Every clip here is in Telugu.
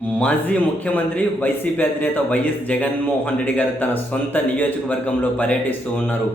మాజీ ముఖ్యమంత్రి వైసీపీ అధినేత వైఎస్ జగన్మోహన్ రెడ్డి గారు తన సొంత నియోజకవర్గంలో పర్యటిస్తూ ఉన్నారు.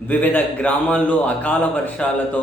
వివిధ గ్రామాల్లో అకాల వర్షాలతో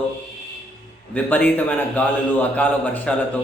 విపరీతమైన గాలులు అకాల వర్షాలతో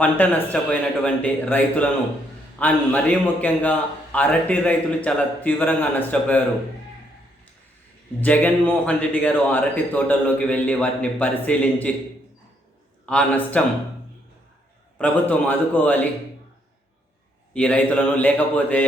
పంట నష్టపోయినటువంటి రైతులను అండ్ మరీ ముఖ్యంగా అరటి రైతులు చాలా తీవ్రంగా నష్టపోయారు. జగన్మోహన్ రెడ్డి గారు ఆ అరటి తోటల్లోకి వెళ్ళి వాటిని పరిశీలించి ఆ నష్టం ప్రభుత్వం ఆదుకోవాలి. ఈ రైతులను లేకపోతే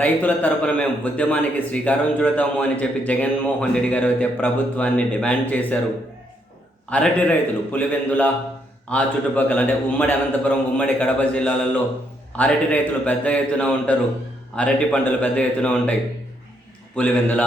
రైతుల తరపున మేము ఉద్యమానికి శ్రీకారం చుడతాము అని చెప్పి జగన్మోహన్ రెడ్డి గారు అయితే ప్రభుత్వాన్ని డిమాండ్ చేశారు. అరటి రైతులు పులివెందుల ఆ చుట్టుపక్కల అంటే ఉమ్మడి అనంతపురం ఉమ్మడి కడప జిల్లాలలో అరటి రైతులు పెద్ద ఎత్తున ఉంటారు. అరటి పంటలు పెద్ద ఎత్తున ఉంటాయి. పులివెందుల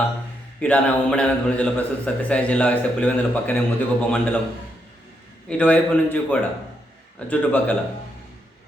ఇక్కడ ఉమ్మడి అనంతపురం జిల్లా ప్రస్తుత సత్యసాయి జిల్లా వేస్తే పులివెందుల పక్కనే ముదిగొప్ప మండలం. ఇటువైపు నుంచి కూడా చుట్టుపక్కల.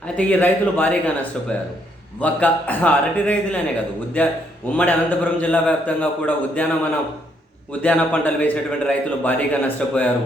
అయితే ఈ రైతులు భారీగా నష్టపోయారు. ఒక్క అరటి రైతులనే కాదు ఉద్యా ఉమ్మడి అనంతపురం జిల్లా వ్యాప్తంగా కూడా ఉద్యానవనం ఉద్యాన పంటలు వేసేటువంటి రైతులు భారీగా నష్టపోయారు.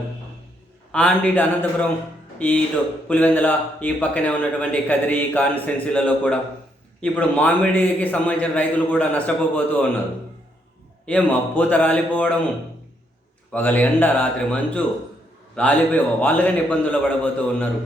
అండ్ ఇటు అనంతపురం ఈ ఇటు పులివెందుల ఈ పక్కనే ఉన్నటువంటి కదిరి కాన్స్టెన్సీలలో కూడా ఇప్పుడు మామిడికి సంబంధించిన రైతులు కూడా నష్టపోతూ ఉన్నారు. ఏం పూత రాలిపోవడము? పగలు ఎండ రాత్రి మంచు రాలిపోయి వాళ్ళుగానే ఇబ్బందులు పడబోతూ ఉన్నారు.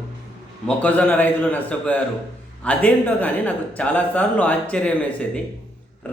మొక్కజొన్న రైతులు నష్టపోయారు. అదేంటో కానీ నాకు చాలాసార్లు ఆశ్చర్యం వేసేది.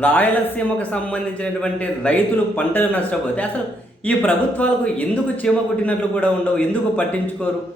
రాయలసీమకు సంబంధించినటువంటి రైతులు పంటలు నష్టపోతే అసలు ఈ ప్రభుత్వాలకు ఎందుకు చీమ కుట్టినట్లు కూడా ఉండవు ఎందుకు పట్టించుకోరు?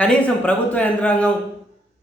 కనీసం ప్రభుత్వ యంత్రాంగం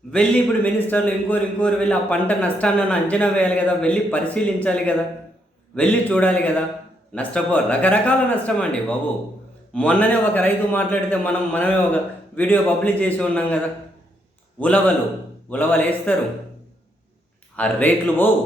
వెళ్ళి ఇప్పుడు మినిస్టర్లు ఇంకోరు ఇంకోరు వెళ్ళి ఆ పంట నష్టాన్ని అంచనా వేయాలి కదా వెళ్ళి పరిశీలించాలి కదా వెళ్ళి చూడాలి కదా. నష్టపో రకరకాల నష్టం అండి బాబు. మొన్ననే ఒక రైతు మాట్లాడితే మనం మనమే ఒక వీడియో పబ్లిష్ చేసి ఉన్నాం కదా. ఉలవలు ఉలవలు వేస్తారు. ఆ రేట్లు పోవు.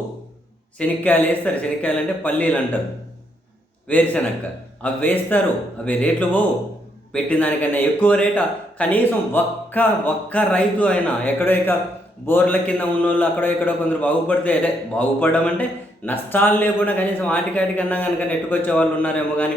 శనక్కాయలు వేస్తారు. శనక్కాయలు అంటే పల్లీలు అంటారు. వేరుశనక్క అవి వేస్తారు. అవి రేట్లు పోవు. పెట్టిన దానికన్నా ఎక్కువ రేట. కనీసం ఒక్క ఒక్క రైతు అయినా ఎక్కడో ఇక బోర్ల కింద ఉన్నోళ్ళు అక్కడో ఎక్కడో కొందరు బాగుపడితే అదే బాగుపడడం అంటే నష్టాలు లేకుండా కనీసం ఆటికాటికన్నా కనుక నెట్టుకొచ్చే వాళ్ళు ఉన్నారేమో కానీ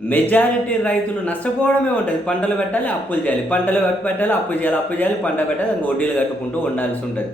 మెజారిటీ రైతులు నష్టపోవడమే ఉంటుంది. పంటలు పెట్టాలి అప్పులు చేయాలి. పంటలు పెట్టాలి అప్పు చేయాలి అప్పు చేయాలి. పంట పెట్టాలి దానికి వడ్డీలు కట్టుకుంటూ ఉండాల్సి ఉంటుంది.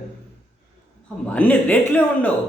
అన్ని రేట్లే ఉండవు.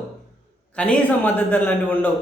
కనీసం మద్దతు ధర లాంటివి ఉండవు.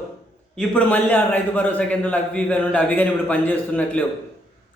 ఇప్పుడు మళ్ళీ ఆ రైతు భరోసా కేంద్రాలు అవి ఇవి అని అవి కానీ ఇప్పుడు పనిచేస్తున్నట్లేవు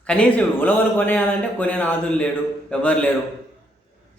కనీసం ఇప్పుడు ఉలవలు కొనేయాలంటే కొనే ఆదులు లేడు ఎవరు లేరు.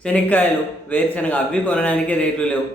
శనక్కాయలు వేరుశనగ అవి కొనడానికి రేట్లు లేవు.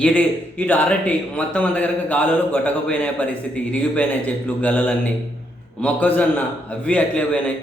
ఇటు ఇటు అరటి మొత్తం అంత కనుక గాలులు కొట్టకపోయినాయి పరిస్థితి ఇరిగిపోయినాయి చెట్లు గలలన్నీ. మొక్కజొన్న అవి అట్లే పోయినాయి.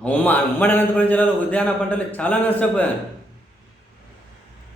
ఉమ్మ ఉమ్మడి అనంతపురం జిల్లాలో ఉద్యాన పంటలు చాలా నష్టపోయారు.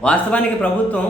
వాస్తవానికి ప్రభుత్వం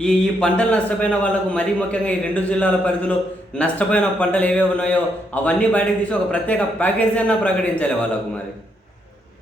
ఈ ఈ పంటలు నష్టపోయిన వాళ్ళకు మరీ ముఖ్యంగా ఈ రెండు జిల్లాల పరిధిలో నష్టపోయిన పంటలు ఏవేవి ఉన్నాయో అవన్నీ బయటకు తీసి ఒక ప్రత్యేక ప్యాకేజీ అన్న ప్రకటించాలి వాళ్ళకు మరి.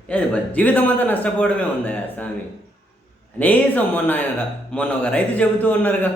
ఏది జీవితం అంతా నష్టపోవడమే ఉందా స్వామి? కనీసం మొన్న ఆయన మొన్న ఒక రైతు చెబుతూ ఉన్నారుగా.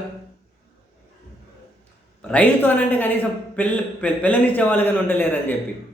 రైతు అనంటే కనీసం పిల్ల పిల్లనిచ్చేవాళ్ళు వాళ్ళు కానీ ఉండలేరని చెప్పి.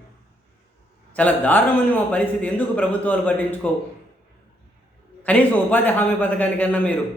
చాలా దారుణం ఉంది మా పరిస్థితి. ఎందుకు ప్రభుత్వాలు పట్టించుకోవు కనీసం ఉపాధి హామీ పథకానికన్నా మీరు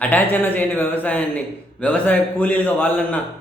అటాచ్ అన్న చేయండి వ్యవసాయాన్ని. వ్యవసాయ కూలీలుగా వాళ్ళన్నా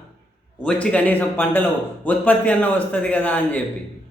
వచ్చి కనీసం పంటలు ఉత్పత్తి అన్న వస్తుంది కదా అని చెప్పి.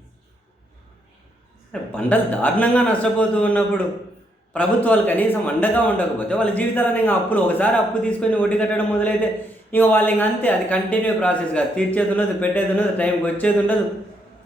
పంటలు దారుణంగా నష్టపోతూ ఉన్నప్పుడు ప్రభుత్వాలు కనీసం అండగా ఉండకపోతే వాళ్ళ జీవితాలను ఇంకా అప్పులు ఒకసారి అప్పు తీసుకొని వడ్డీ కట్టడం మొదలైతే ఇంకా వాళ్ళు ఇంకా అంతే అది కంటిన్యూ ప్రాసెస్ కాదు. తీర్చేది ఉండదు పెట్టేది ఉండదు టైంకి వచ్చేది ఉండదు.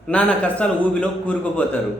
నానా కష్టాలు ఊబిలో కూరుకుపోతారు.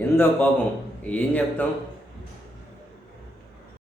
ఏందో పాపం ఏం చెప్తాం?